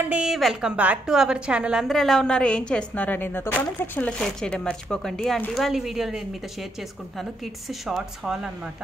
అండి. Welcome back to our channel. అందరూ ఎలా ఉన్నారు? ఏం చేస్తున్నారు అనేది నాతో కామెంట్ సెక్షన్లో షేర్ చేయడం మర్చిపోకండి. అండ్ ఇవాళ ఈ వీడియోలో నేను మీతో షేర్ చేసుకుంటాను కిడ్స్ షార్ట్స్ హాల్ అనమాట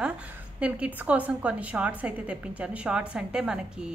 నేను కిడ్స్ కోసం కొన్ని షార్ట్స్ అయితే తెప్పించాను. షార్ట్స్ అంటే మనకి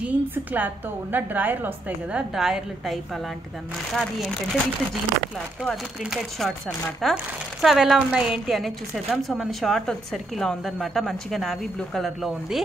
జీన్స్ క్లాత్తో ఉన్న డ్రాయర్లు వస్తాయి కదా డ్రాయర్లు టైప్ అలాంటిది అనమాట అది ఏంటంటే విత్ జీన్స్ క్లాత్తో అది ప్రింటెడ్ షార్ట్స్ అనమాట సో అవి ఎలా ఉన్నాయి ఏంటి అనేది చూసేద్దాం. సో మన షార్ట్ వచ్చేసరికి ఇలా ఉందన్నమాట. మంచిగా నావీ బ్లూ కలర్లో ఉంది.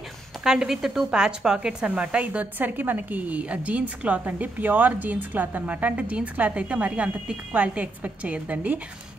And with two patch pockets అనమాట ఇది వచ్చేసరికి మనకి జీన్స్ క్లాత్ అండి. ప్యూర్ జీన్స్ క్లాత్ అనమాట అంటే జీన్స్ క్లాత్ అయితే మరి అంత థిక్ క్వాలిటీ ఎక్స్పెక్ట్ చేయొద్దండి.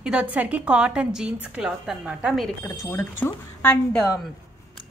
ఇది వచ్చేసరికి కాటన్ జీన్స్ క్లాత్ అనమాట మీరు ఇక్కడ చూడొచ్చు. అండ్ Um,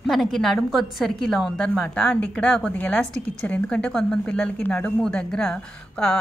మనకి నడుముకి వచ్చేసరికి ఇలా ఉందన్నమాట. అండ్ ఇక్కడ కొద్దిగా ఎలాస్టిక్ ఇచ్చారు. ఎందుకంటే కొంతమంది పిల్లలకి నడుము దగ్గర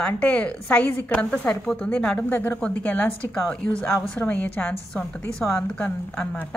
అంటే సైజ్ ఇక్కడంతా సరిపోతుంది. నడుము దగ్గర కొద్దిగా ఎలాస్టిక్ యూజ్ అవసరం అయ్యే ఛాన్సెస్ ఉంటుంది. సో అందుకని అనమాట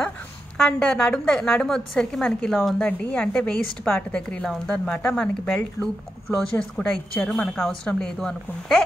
అండ్ నడుము నడుము వచ్చేసరికి మనకి ఇలా ఉందండి. అంటే వేస్ట్ పార్ట్ దగ్గర ఇలా ఉందన్నమాట. మనకి బెల్ట్ లూప్ క్లోజర్స్ కూడా ఇచ్చారు. మనకు అవసరం లేదు అనుకుంటే.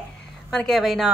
మనకి ఏవైనా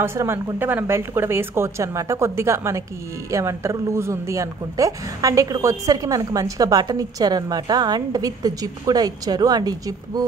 అవసరం అనుకుంటే మనం బెల్ట్ కూడా వేసుకోవచ్చు అనమాట కొద్దిగా మనకి ఏమంటారు లూజ్ ఉంది అనుకుంటే. అండ్ ఇక్కడికి వచ్చేసరికి మనకు మంచిగా బటన్ ఇచ్చారనమాట అండ్ విత్ జిప్ కూడా ఇచ్చారు. అండ్ ఈ జిప్పు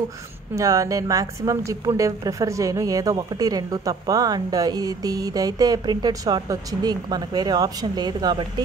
నేను మ్యాక్సిమం జిప్ ఉండేవి ప్రిఫర్ చేయను. ఏదో ఒకటి రెండు తప్ప. అండ్ ఇది ఇదైతే ప్రింటెడ్ షార్ట్ వచ్చింది. ఇంక మనకు వేరే ఆప్షన్ లేదు కాబట్టి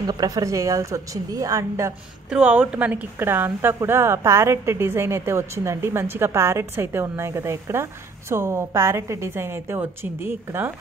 ఇంకా ప్రిఫర్ చేయాల్సి వచ్చింది. అండ్ త్రూ అవుట్ మనకి ఇక్కడ అంతా కూడా ప్యారెట్ డిజైన్ అయితే వచ్చిందండి. మంచిగా ప్యారెట్స్ అయితే ఉన్నాయి కదా ఇక్కడ. సో ప్యారెట్ డిజైన్ అయితే వచ్చింది ఇక్కడ.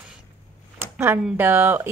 అండ్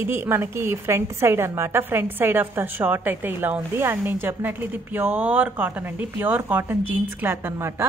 ఇది మనకి ఫ్రంట్ సైడ్ అనమాట front side of the short అయితే ఇలా ఉంది. అండ్ నేను చెప్పినట్లు ఇది ప్యూర్ కాటన్ అండి. ప్యూర్ కాటన్ జీన్స్ క్లాత్ అనమాట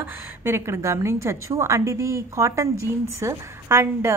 మీరు ఇక్కడ గమనించవచ్చు అండ్ ఇది కాటన్ జీన్స్ అండ్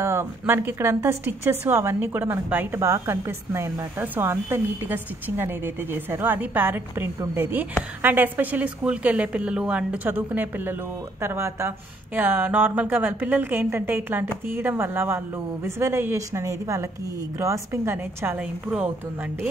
మనకి ఇక్కడంతా స్టిచ్చెస్ అవన్నీ కూడా మనకు బయట బాగా కనిపిస్తున్నాయి అనమాట సో అంత నీట్గా స్టిచ్చింగ్ అనేది అయితే చేశారు. అది ప్యారెట్ ప్రింట్ ఉండేది. అండ్ ఎస్పెషల్లీ స్కూల్కి వెళ్ళే పిల్లలు అండ్ చదువుకునే పిల్లలు తర్వాత నార్మల్గా వాళ్ళ పిల్లలకి ఏంటంటే ఇట్లాంటివి తీయడం వల్ల వాళ్ళు విజువలైజేషన్ అనేది వాళ్ళకి గ్రాస్పింగ్ అనేది చాలా ఇంప్రూవ్ అవుతుందండి.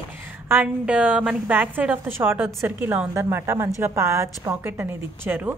అండ్ మనకి back side of the short వచ్చేసరికి ఇలా ఉందన్నమాట. మంచిగా ప్యాచ్ పాకెట్ అనేది ఇచ్చారు.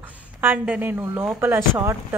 అండ్ నేను లోపల షార్ట్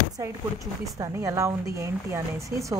ఇట్ సైడ్ కూడా చూపిస్తాను ఎలా ఉంది ఏంటి అనేసి. సో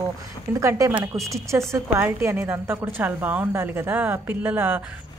ఎందుకంటే మనకు స్టిచ్చెస్ క్వాలిటీ అనేది అంతా కూడా చాలా బాగుండాలి కదా. పిల్లల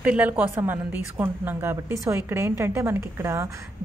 పిల్లల కోసం మనం తీసుకుంటున్నాం కాబట్టి. సో ఇక్కడ ఏంటంటే మనకి ఇక్కడ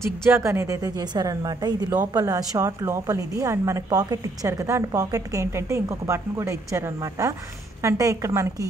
జిగ్జాగ్ అనేది అయితే చేశారనమాట. ఇది లోపల షార్ట్ లోపల ఇది. అండ్ మనకి పాకెట్ ఇచ్చారు కదా. అండ్ పాకెట్కి ఏంటంటే ఇంకొక బటన్ కూడా ఇచ్చారనమాట. అంటే ఇక్కడ మనకి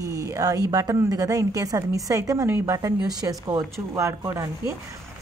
ఈ బటన్ ఉంది కదా. ఇన్ కేస్ అది మిస్ అయితే మనం ఈ బటన్ యూస్ చేసుకోవచ్చు వాడుకోవడానికి.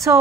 సో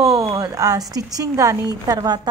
ఆ స్టిచ్చింగ్ కానీ తర్వాత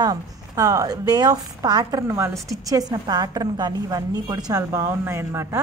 వే ఆఫ్ ప్యాటర్న్ వాళ్ళు స్టిచ్ చేసిన ప్యాటర్న్ కానీ ఇవన్నీ కూడా చాలా బాగున్నాయి అనమాట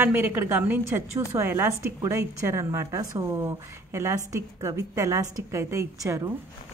అండ్ మీరు ఇక్కడ గమనించవచ్చు సో ఎలాస్టిక్ కూడా ఇచ్చారనమాట సో ఎలాస్టిక్ విత్ ఎలాస్టిక్ అయితే ఇచ్చారు.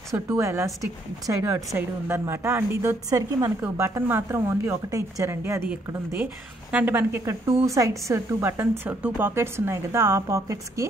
సో టూ ఎలాస్టిక్ ఇటు సైడ్ అటు సైడ్ ఉందన్నమాట. అండ్ ఇది వచ్చేసరికి మనకు బటన్ మాత్రం ఓన్లీ ఒకటే ఇచ్చారండి అది ఎక్కడుంది. అంటే అండ్ మనకి ఇక్కడ two sides two buttons two pockets ఉన్నాయి కదా ఆ పాకెట్స్కి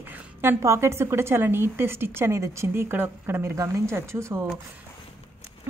అండ్ పాకెట్స్ కూడా చాలా నీట్ స్టిచ్ అనేది వచ్చింది. ఇక్కడ ఇక్కడ మీరు గమనించవచ్చు సో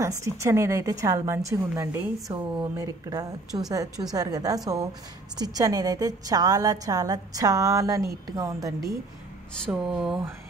స్టిచ్ అనేది అయితే చాలా మంచిగా ఉందండి. సో మీరు ఇక్కడ చూసా చూసారు కదా? సో స్టిచ్ అనేది అయితే చాలా చాలా చాలా నీట్గా ఉందండి. సో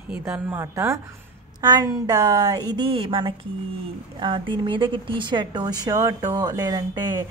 ఇదన్నమాట. అండ్ ఇది మనకి దీని మీదకి టీ షర్టు షర్టు లేదంటే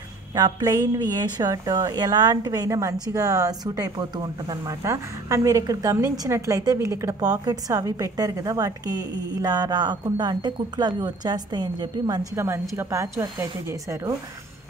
ప్లెయిన్వి ఏ షర్ట్ ఎలాంటివైనా మంచిగా సూట్ అయిపోతూ ఉంటుంది అనమాట అండ్ మీరు ఇక్కడ గమనించినట్లయితే వీళ్ళు ఇక్కడ పాకెట్స్ అవి పెట్టారు కదా వాటికి ఇలా రాకుండా అంటే కుట్లు అవి వచ్చేస్తాయి అని చెప్పి మంచిగా మంచిగా ప్యాచ్ వర్క్ అయితే చేశారు.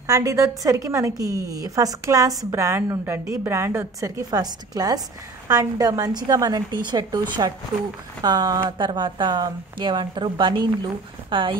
అండ్ ఇది వచ్చేసరికి మనకి ఫస్ట్ క్లాస్ బ్రాండ్ ఉండండి బ్రాండ్ వచ్చేసరికి ఫస్ట్ క్లాస్ అండ్ మంచిగా మనం టీ షర్టు షర్టు తర్వాత ఏమంటారు బనీన్లు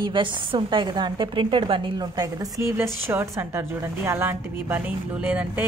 ఈ వెస్ట్స్ ఉంటాయి కదా అంటే ప్రింటెడ్ బనీన్లు ఉంటాయి కదా స్లీవ్లెస్ షర్ట్స్ అంటారు చూడండి. అలాంటివి బనీన్లు లేదంటే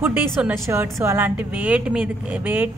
హుడ్డీస్ ఉన్న షర్ట్స్ అలాంటి వేట్ మీద వేట్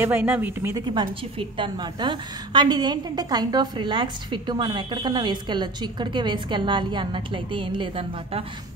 ఏవైనా వీటి మీదకి మంచి ఫిట్ అనమాట అండ్ ఇది ఏంటంటే కైండ్ ఆఫ్ రిలాక్స్డ్ ఫిట్ మనం ఎక్కడికన్నా వేసుకెళ్ళచ్చు ఇక్కడికే వేసుకెళ్ళాలి అన్నట్లయితే ఏం లేదనమాట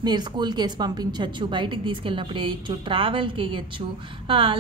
మీరు స్కూల్కి వేసి పంపించవచ్చు బయటికి తీసుకెళ్ళినప్పుడు వేయచ్చు ట్రావెల్కి వేయచ్చు.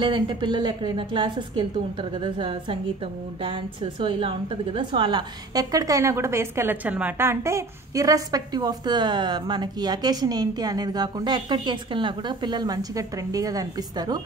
లేదంటే పిల్లలు ఎక్కడైనా క్లాసెస్కి వెళ్తూ ఉంటారు కదా సంగీతము డ్యాన్స్ సో ఇలా ఉంటుంది కదా. సో అలా ఎక్కడికైనా కూడా వేసుకెళ్ళచ్చు అనమాట అంటే ఇర్రెస్పెక్టివ్ ఆఫ్ ద మనకి అకేషన్ ఏంటి అనేది కాకుండా ఎక్కడికి వేసుకెళ్ళినా కూడా పిల్లలు మంచిగా ట్రెండీగా కనిపిస్తారు.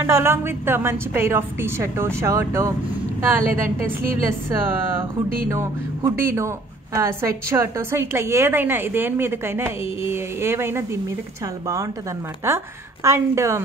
అండ్ అలాంగ్ విత్ uh, మంచి పెయిర్ ఆఫ్ టీ షర్టో షర్టో లేదంటే స్లీవ్లెస్ హుడ్డీనో హుడ్డీనో స్వెట్ షర్ట్ సో ఇట్లా ఏదైనా దేని మీదకైనా ఏవైనా దీని మీదకి చాలా బాగుంటుంది అనమాట అండ్ um,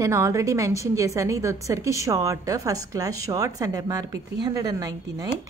నేను ఆల్రెడీ మెన్షన్ చేశాను ఇది వచ్చేసరికి short first class shorts and MRP three hundred and ninety nine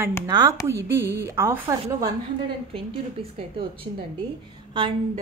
and నాకు ఇది ఆఫర్లో వన్ హండ్రెడ్ అండ్ ట్వంటీ రూపీస్కి అయితే వచ్చిందండి. And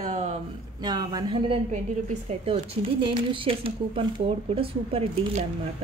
one hundred and twenty రూపీస్కి అయితే వచ్చింది. నేను యూస్ చేసిన కూపన్ కోడ్ కూడా సూపర్ డీల్ అనమాట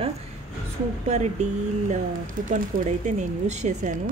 సూపర్ డీల్ కూపన్ కోడ్ అయితే నేను యూస్ చేశాను.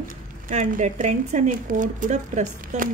అండ్ ట్రెండ్స్ అనే కోడ్ కూడా ప్రస్తుతం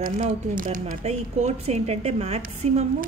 రన్ అవుతూ ఉందన్నమాట. ఈ కోడ్స్ ఏంటంటే మ్యాక్సిమము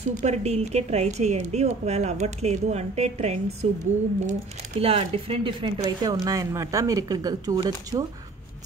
సూపర్ డీల్కే ట్రై చేయండి. ఒకవేళ అవ్వట్లేదు అంటే ట్రెండ్స్ బూము ఇలా డిఫరెంట్ డిఫరెంట్ అయితే ఉన్నాయన్నమాట. మీరు ఇక్కడ చూడొచ్చు.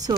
So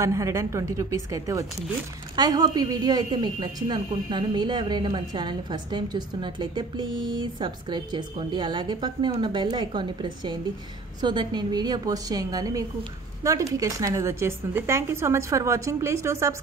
one hundred and twenty రూపీస్కి అయితే వచ్చింది. ఐ హోప్ ఈ వీడియో అయితే మీకు నచ్చింది అనుకుంటున్నాను మీలో ఎవరైనా మన ఛానల్ని ఫస్ట్ టైం చూస్తున్నట్లయితే ప్లీజ్ సబ్స్క్రైబ్ చేసుకోండి. అలాగే పక్కనే ఉన్న బెల్ ఐకాన్ని ప్రెస్ చేయండి. సో దట్ నేను వీడియో పోస్ట్ చేయగానే మీకు నోటిఫికేషన్ అనేది వచ్చేస్తుంది. Thank you so much for watching please do subscribe